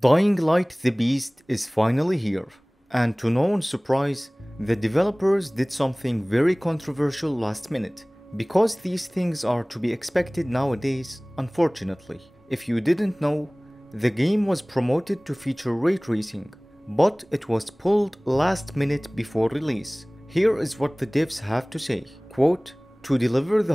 Dying Light the Beast is finally here, and to no one's surprise, the developers did something very controversial last minute. Because these things are to be expected nowadays, unfortunately. If you didn't know, the game was promoted to feature ray tracing, but it was pulled last minute before release. Here is what the devs have to say. Quote, to deliver the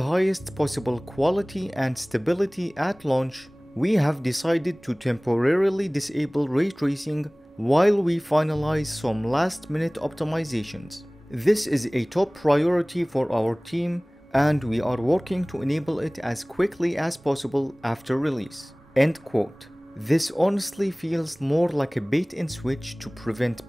highest possible quality and stability at launch, we have decided to temporarily disable ray tracing while we finalize some last minute optimizations. This is a top priority for our team and we are working to enable it as quickly as possible after release. End quote. This honestly feels more like a bait and switch to prevent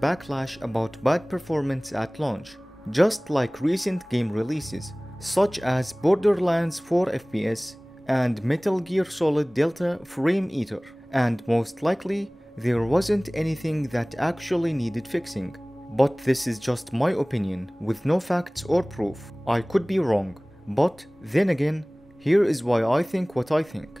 backlash about bad performance at launch, just like recent game releases, such as Borderlands 4 FPS and Metal Gear Solid Delta Frame Eater, and most likely there wasn't anything that actually needed fixing. But this is just my opinion with no facts or proof. I could be wrong. But then again, here is why I think what I think.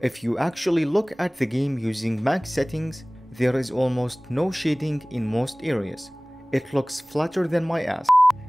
If you actually look at the game using max settings, there is almost no shading in most areas. It looks flatter than my ass.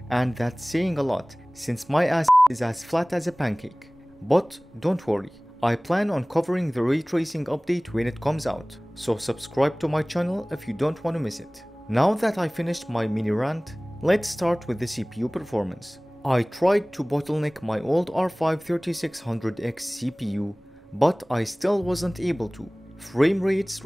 And that's saying a lot, since my ass is as flat as a pancake. But don't worry, I plan on covering the ray tracing update when it comes out, so subscribe to my channel if you don't want to miss it. Now that I finished my mini rant, let's start with the CPU performance. I tried to bottleneck my old R5 3600X CPU, but I still wasn't able to. Frame rates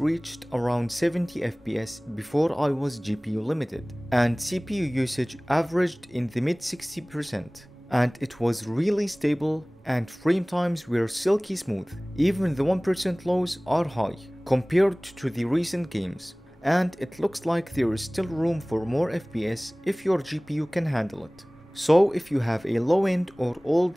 reached around 70 FPS before I was GPU limited, and CPU usage averaged in the mid 60% and it was really stable and frame times were silky smooth. Even the 1% lows are high compared to the recent games and it looks like there is still room for more FPS if your GPU can handle it. So if you have a low-end or old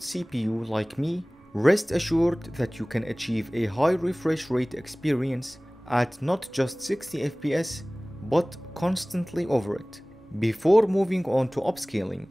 CPU like me, rest assured that you can achieve a high refresh rate experience at not just 60 FPS but constantly over it. Before moving on to upscaling,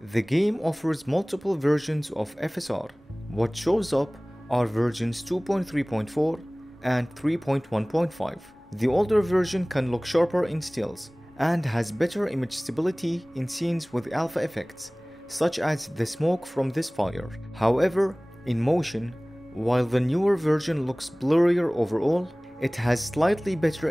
the game offers multiple versions of FSR. What shows up are versions 2.3.4 and 3.1.5. The older version can look sharper in stills and has better image stability in scenes with alpha effects, such as the smoke from this fire. However, in motion, while the newer version looks blurrier overall, it has slightly better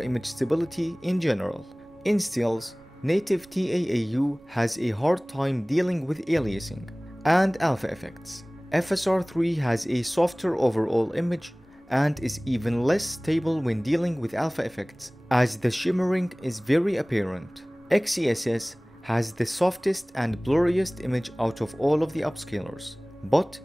image stability in general. In stills, native TAAU has a hard time dealing with aliasing and alpha effects. FSR3 has a softer overall image and is even less stable when dealing with alpha effects, as the shimmering is very apparent. XeSS has the softest and blurriest image out of all of the upscalers, but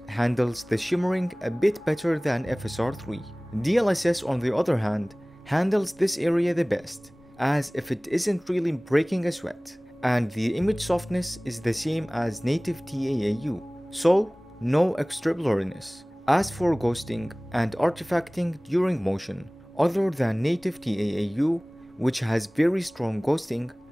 handles the shimmering a bit better than FSR3. DLSS on the other hand handles this area the best, as if it isn't really breaking a sweat, and the image softness is the same as native TAAU, so no extra blurriness. As for ghosting and artifacting during motion, other than native TAAU, which has very strong ghosting,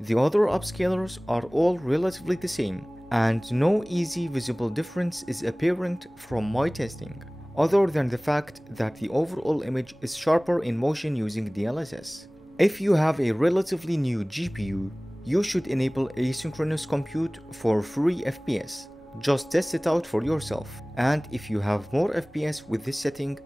the other upscalers are all relatively the same, and no easy visible difference is apparent from my testing, other than the fact that the overall image is sharper in motion using DLSS. If you have a relatively new GPU, you should enable asynchronous compute for free FPS. Just test it out for yourself, and if you have more FPS with this setting,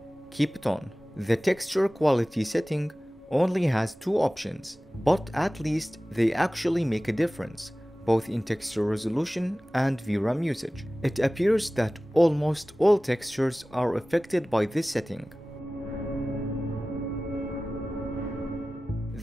keep it on. The texture quality setting only has two options, but at least they actually make a difference, both in texture resolution and VRAM usage. It appears that almost all textures are affected by this setting.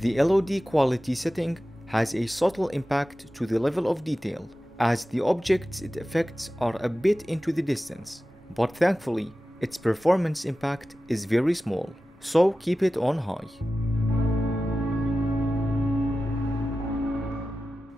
The LOD quality setting has a subtle impact to the level of detail, as the objects it affects are a bit into the distance, but thankfully its performance impact is very small, so keep it on high.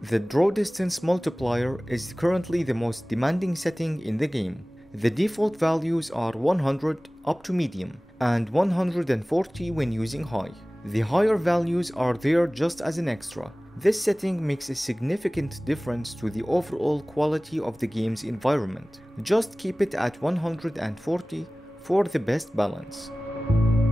The draw distance multiplier is currently the most demanding setting in the game. The default values are 100 up to medium and 140 when using high. The higher values are there just as an extra. This setting makes a significant difference to the overall quality of the game's environment. Just keep it at 140 for the best balance.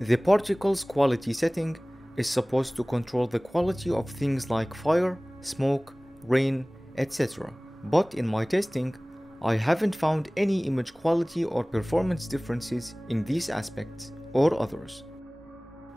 The particles quality setting is supposed to control the quality of things like fire, smoke, rain, etc. But in my testing, I haven't found any image quality or performance differences in these aspects or others.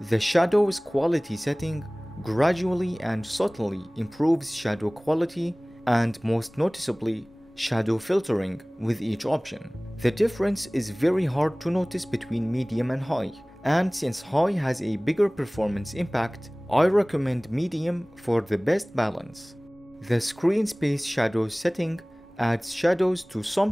The shadows quality setting gradually and subtly improves shadow quality and most noticeably shadow filtering with each option. The difference is very hard to notice between medium and high and since high has a bigger performance impact, I recommend medium for the best balance. The screen space shadows setting adds shadows to some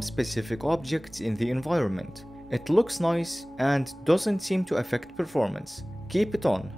specific objects in the environment. It looks nice and doesn't seem to affect performance. Keep it on.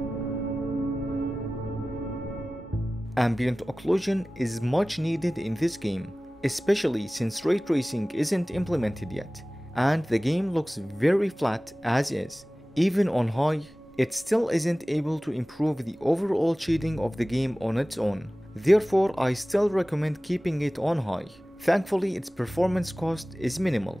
Ambient occlusion is much needed in this game, especially since ray tracing isn't implemented yet, and the game looks very flat as is. Even on high, it still isn't able to improve the overall shading of the game on its own. Therefore, I still recommend keeping it on high. Thankfully, its performance cost is minimal.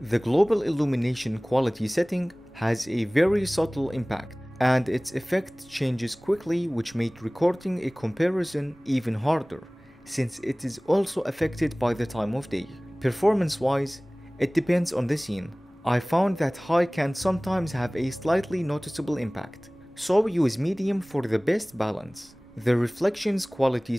The global illumination quality setting has a very subtle impact and its effect changes quickly which made recording a comparison even harder since it is also affected by the time of day. Performance wise, it depends on the scene. I found that high can sometimes have a slightly noticeable impact, so use medium for the best balance. The reflections quality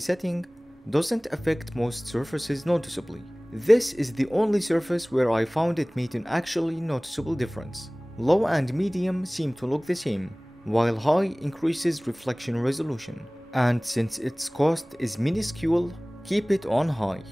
setting doesn't affect most surfaces noticeably, this is the only surface where I found it made an actually noticeable difference. Low and medium seem to look the same, while high increases reflection resolution. And since its cost is minuscule, keep it on high.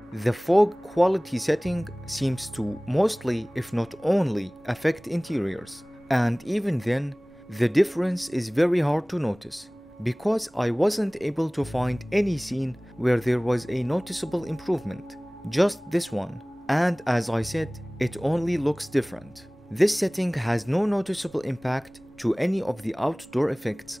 The fog quality setting seems to mostly, if not only, affect interiors. And even then, the difference is very hard to notice because I wasn't able to find any scene where there was a noticeable improvement, just this one, and as I said, it only looks different. This setting has no noticeable impact to any of the outdoor effects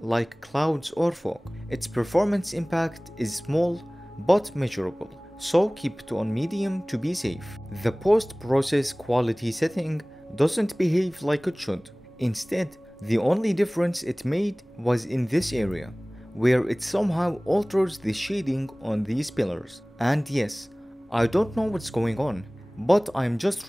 like clouds or fog. Its performance impact is small but measurable, so keep it on medium to be safe. The post-process quality setting doesn't behave like it should. Instead, the only difference it made was in this area, where it somehow alters the shading on these pillars. And yes, I don't know what's going on, but I'm just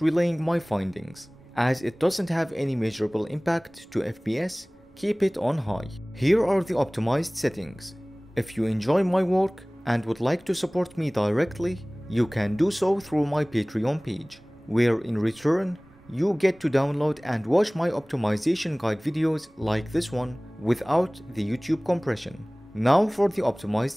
relaying my findings. As it doesn't have any measurable impact to FPS, keep it on high. Here are the optimized settings. If you enjoy my work and would like to support me directly, you can do so through my Patreon page, where in return you get to download and watch my optimization guide videos like this one without the YouTube compression. Now for the optimized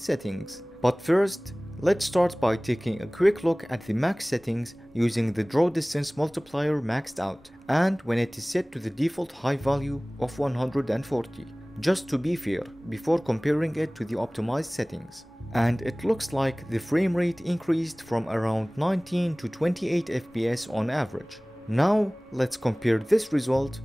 settings. But first, let's start by taking a quick look at the max settings using the draw distance multiplier maxed out and when it is set to the default high value of 140 just to be fair before comparing it to the optimized settings and it looks like the frame rate increased from around 19 to 28 fps on average now let's compare this result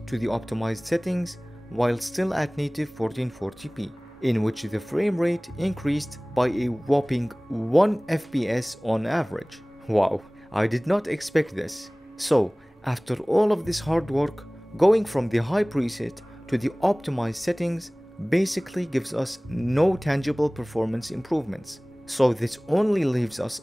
to the optimized settings while still at native 1440p, in which the frame rate increased by a whopping 1 FPS on average. Wow, I did not expect this. So, after all of this hard work, going from the high preset to the optimized settings basically gives us no tangible performance improvements. So this only leaves us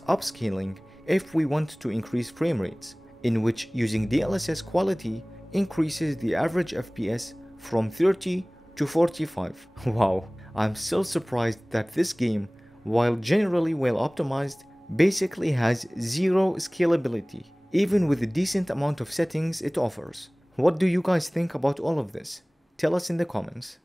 upscaling if we want to increase frame rates in which using DLSS quality increases the average FPS from 30 to 45. Wow, I'm still surprised that this game, while generally well optimized, basically has zero scalability, even with the decent amount of settings it offers. What do you guys think about all of this? Tell us in the comments.